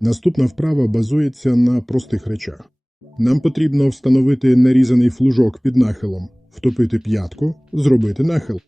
Наступна вправа базується на простих речах. Нам потрібно встановити нарізаний флужок під нахилом, втопити п'ятку, зробити нахил.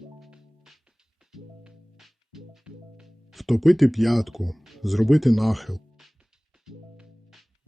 Втопити п'ятку, зробити нахил.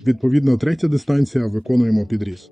Відповідно, третя дистанція виконуємо підріз.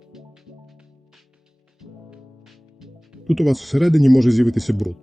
Тут у вас всередині може з'явитися бруд.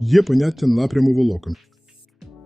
Є поняття напряму волокон.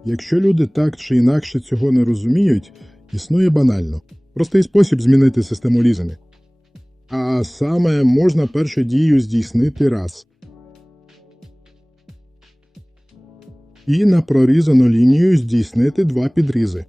Якщо люди так чи інакше цього не розуміють, існує банально простий спосіб змінити систему лізання. А саме можна першу дію здійснити раз. І на прорізану лінію здійснити два підрізи.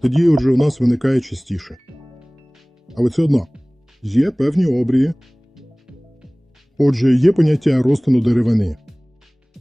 Тоді, отже, у нас виникає частіше. Але все одно є певні обрії. Отже, є поняття розтину деревини.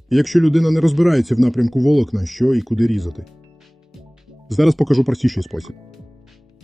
Якщо людина не розбирається в напрямку волокна, що і куди різати. Зараз покажу простіший спосіб.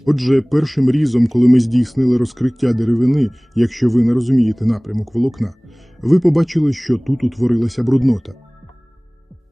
Отже, першим різом, коли ми здійснили розкриття деревини, якщо ви не розумієте напрямок волокна, ви побачили, що тут утворилася бруднота.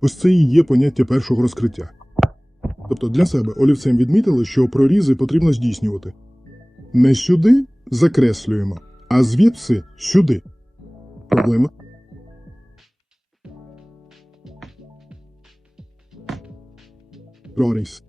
Ось це і є поняття першого розкриття. Тобто для себе олівцем відмітили, що прорізи потрібно здійснювати. Не сюди закреслюємо, а звідси сюди. Проблема. Проріз.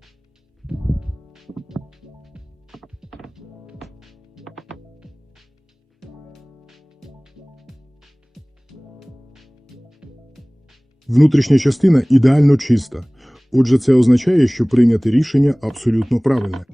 Внутрішня частина ідеально чиста. Отже, це означає, що прийняте рішення абсолютно правильне.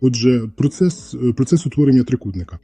Отже, процес, процес утворення трикутника.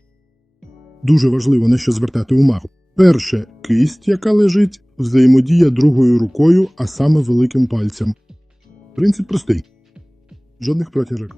Дуже важливо на що звертати увагу. Перше кисть, яка лежить, взаємодія другою рукою, а саме великим пальцем. Принцип простий. Жодних протяжок.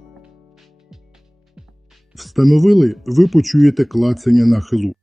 Встановили, ви почуєте клацання нахилу.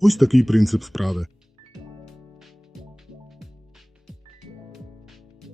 Ось такий принцип справи.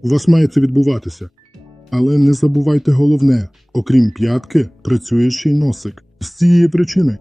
У вас має це відбуватися. Але не забувайте головне, окрім п'ятки, працює ще й носик. З цієї причини.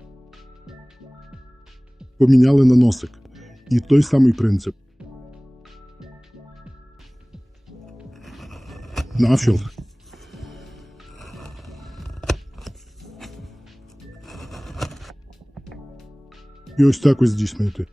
Поміняли на носик. І той самий принцип. Навшил. І ось так ось здійснюйте.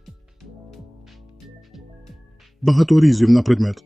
Багато різів на предмет.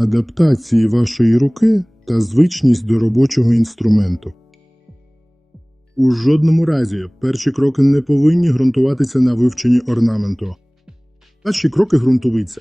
Адаптації вашої руки та звичність до робочого інструменту. У жодному разі перші кроки не повинні ґрунтуватися на вивченні орнаменту. Перші кроки ґрунтуються.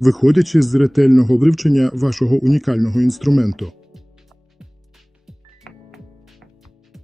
Виходячи з ретельного вивчення вашого унікального інструменту.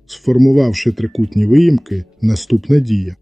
Сформувавши трикутні виїмки, наступна дія.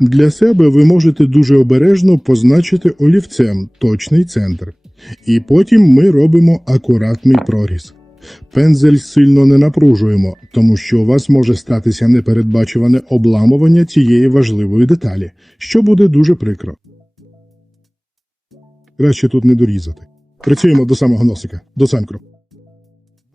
Для себе ви можете дуже обережно позначити олівцем точний центр. І потім ми робимо акуратний проріз. Пензель сильно не напружуємо, тому що у вас може статися непередбачуване обламування цієї важливої деталі, що буде дуже прикро. Краще тут не дорізати. Працюємо до самого носика, до санкру.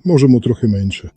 Можемо трохи менше.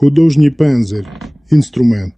Художній пензель. Інструмент.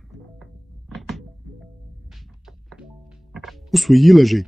У своїй лежить.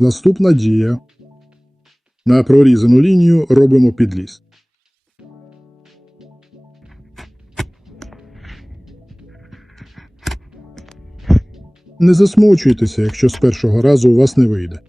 Наступна дія. На прорізану лінію робимо підліз. Не засмучуйтеся, якщо з першого разу у вас не вийде.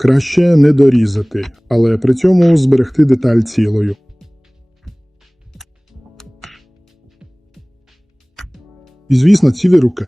Краще не дорізати, але при цьому зберегти деталь цілою. І, звісно, цілі руки.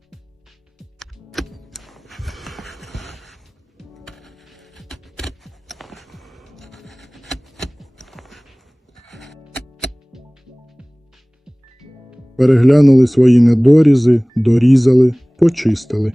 Переглянули свої недорізи, дорізали, почистили.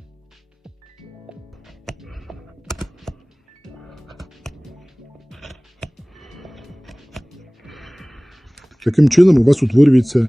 Таким чином у вас утворюються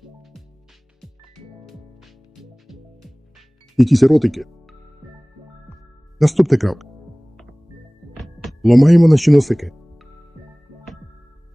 якісь еротики. Наступний крок. Ломаємо наші носики.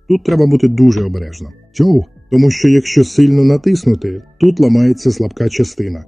Тут треба бути дуже обережно. Чому? Тому що якщо сильно натиснути, тут ламається слабка частина.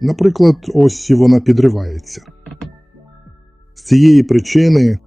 Наприклад, ось вона підривається. З цієї причини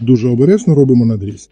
дуже обережно робимо надріз.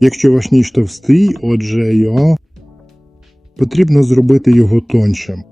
Якщо ваш ніж товстий, отже його потрібно зробити його тоншим.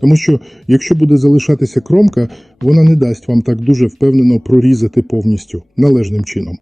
Тому що, якщо буде залишатися кромка, вона не дасть вам так дуже впевнено прорізати повністю належним чином.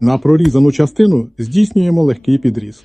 На прорізану частину здійснюємо легкий підріз.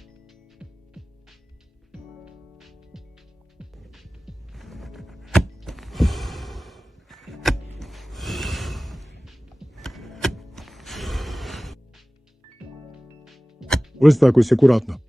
Ось так ось акуратно.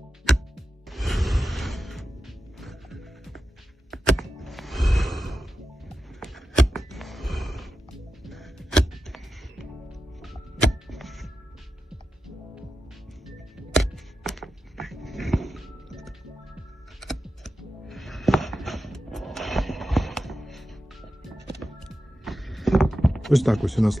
Ось так ось у нас.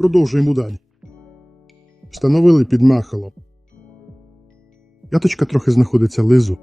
Продовжуємо далі. Встановили під махалом. П'яточка трохи знаходиться лизу.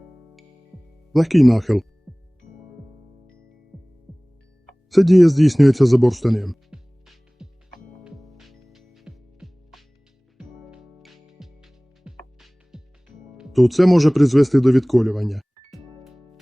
Легкий нахил. Ця дія здійснюється заборстанням. То це може призвести до відколювання.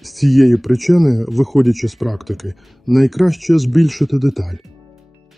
З цієї причини, виходячи з практики, найкраще збільшити деталь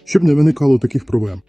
щоб не виникало таких проблем.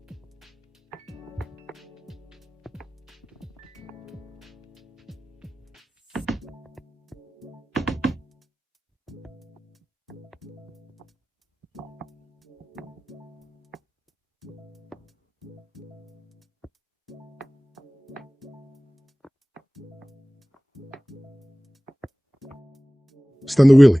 Встановили.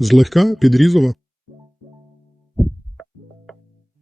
Злегка підрізова.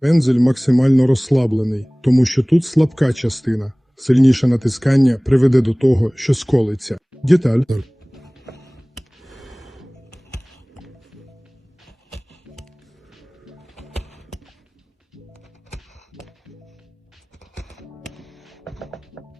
Пензель максимально розслаблений, тому що тут слабка частина. Сильніше натискання приведе до того, що сколиться. Деталь.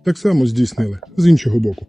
Так само здійснили з іншого боку.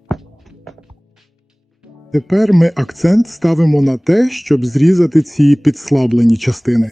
Тепер ми акцент ставимо на те, щоб зрізати ці підслаблені частини.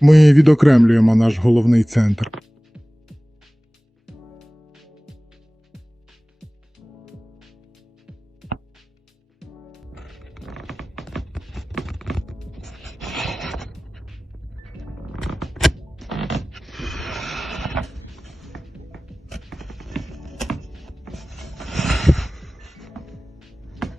Ми відокремлюємо наш головний центр.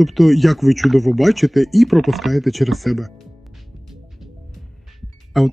Тобто, як ви чудово бачите, і пропускаєте через себе. А от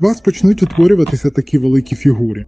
вас почнуть утворюватися такі великі фігури.